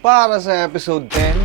Para sa episode 10,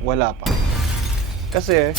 wala pa. Kasi,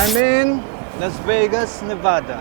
I'm in Las Vegas, Nevada.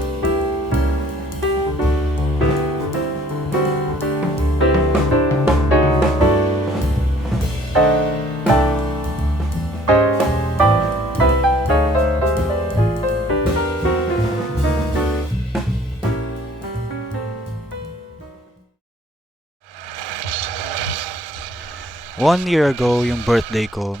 One year ago, yung birthday ko,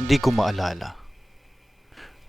hindi ko maalala.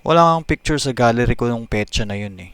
Wala kang picture sa gallery ko nung petsa na yun eh.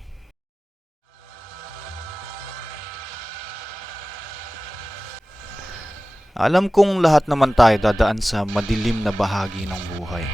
Alam kong lahat naman tayo dadaan sa madilim na bahagi ng buhay.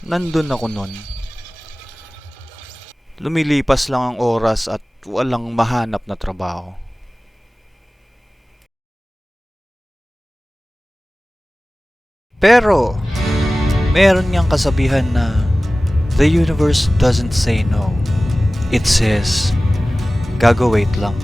Nandun ako nun. Lumilipas lang ang oras at walang mahanap na trabaho. Pero, meron niyang kasabihan na The universe doesn't say no. It says, Gago wait lang.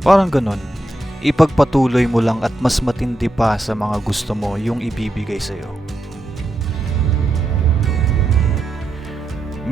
Parang ganun. Ipagpatuloy mo lang at mas matindi pa sa mga gusto mo yung ibibigay sa'yo.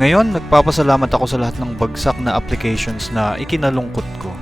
Ngayon, nagpapasalamat ako sa lahat ng bagsak na applications na ikinalungkot ko.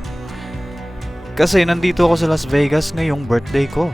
Kasi nandito ako sa Las Vegas ngayong birthday ko.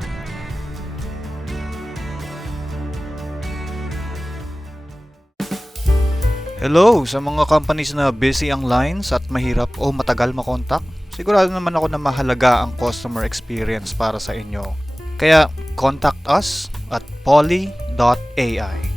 Hello sa mga companies na busy ang lines at mahirap o matagal makontak. Sigurado naman ako na mahalaga ang customer experience para sa inyo. Kaya contact us at poly.ai.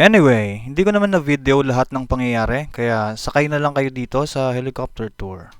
Anyway, hindi ko naman na video lahat ng pangyayari, kaya sakay na lang kayo dito sa helicopter tour.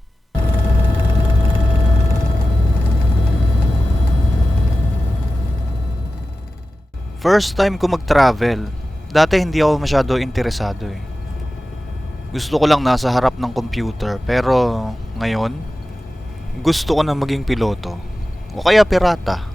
First time ko mag-travel. Dati hindi ako masyado interesado eh. Gusto ko lang nasa harap ng computer, pero ngayon, gusto ko na maging piloto. O kaya pirata.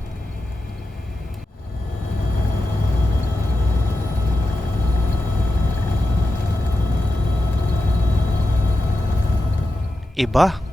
Iba.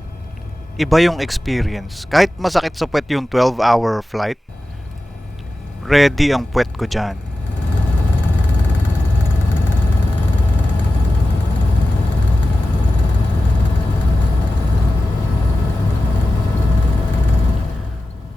Iba yung experience. Kahit masakit sa puwet yung 12-hour flight, ready ang puwet ko dyan.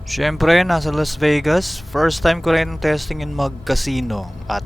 Siyempre, nasa Las Vegas, first time ko rin testing in mag-casino at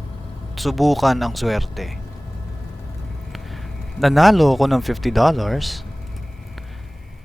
subukan ang swerte. Nanalo ako ng $50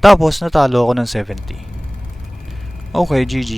tapos natalo ako ng 70. Okay, GG.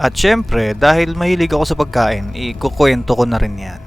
At syempre, dahil mahilig ako sa pagkain, ikukwento ko na rin yan.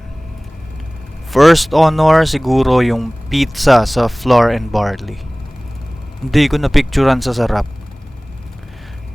First honor siguro yung pizza sa Flour and Barley. Hindi ko napicturan sa sarap.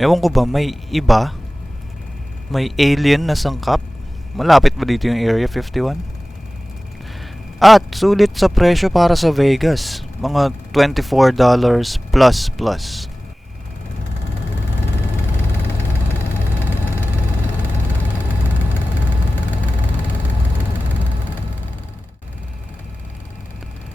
Ewan ko ba, may iba? May alien na sangkap? Malapit ba dito yung Area 51? At sulit sa presyo para sa Vegas. Mga $24 plus plus.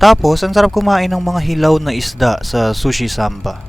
Tapos, ang sarap kumain ng mga hilaw na isda sa Sushi Samba.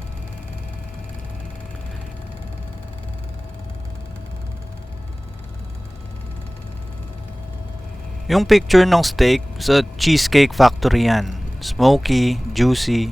Yung picture ng steak sa Cheesecake Factory yan. Smoky, juicy,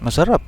masarap.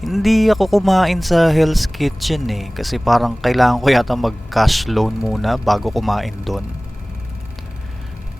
Hindi ako kumain sa Hell's Kitchen eh. Kasi parang kailangan ko yata mag-cash loan muna bago kumain doon.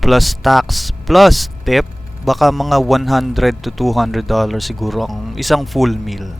Plus tax, plus tip, baka mga 100 to 200 dollars siguro ang isang full meal.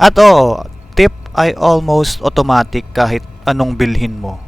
At oo, tip ay almost automatic kahit anong bilhin mo.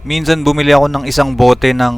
Minsan bumili ako ng isang bote ng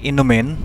inumin.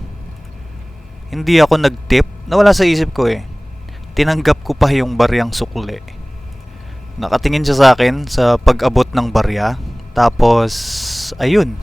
Hindi ako nag-tip. Nawala sa isip ko eh. Tinanggap ko pa yung baryang sukle. Nakatingin siya sa akin sa pag-abot ng barya. Tapos, ayun.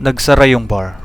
Nagsara yung bar.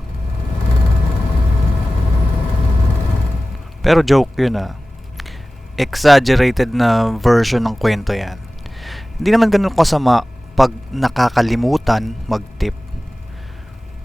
Pero joke yun ah. Exaggerated na version ng kwento yan. Hindi naman ganun kasama pag nakakalimutan mag-tip.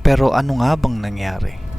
Pero ano nga bang nangyari?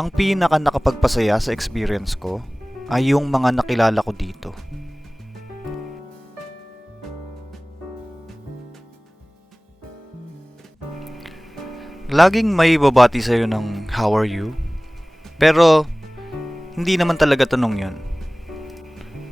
Ang pinaka nakapagpasaya sa experience ko ay yung mga nakilala ko dito. Laging may babati sa'yo ng how are you? Pero hindi naman talaga tanong yun.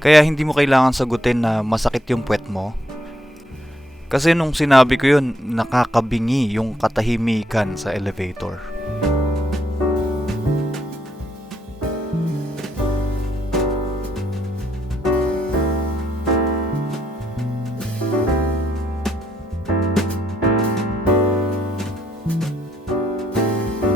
Kaya hindi mo kailangan sagutin na masakit yung puwet mo. Kasi nung sinabi ko yun, nakakabingi yung katahimikan sa elevator.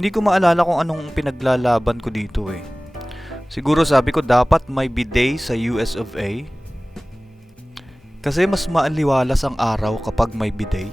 Hindi ko maalala kung anong pinaglalaban ko dito eh. Siguro sabi ko dapat may bidet sa US of A. Kasi mas maaliwalas ang araw kapag may bidet.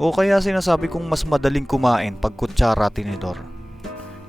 O kaya sinasabi kong mas madaling kumain pag kutsara tinidor.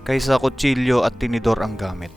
Kaysa kutsilyo at tinidor ang gamit.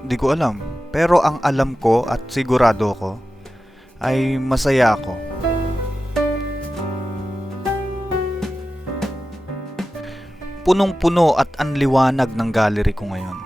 Hindi ko alam. Pero ang alam ko at sigurado ko ay masaya ako. Punong-puno at anliwanag ng gallery ko ngayon.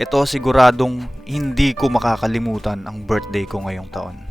Ito siguradong hindi ko makakalimutan ang birthday ko ngayong taon.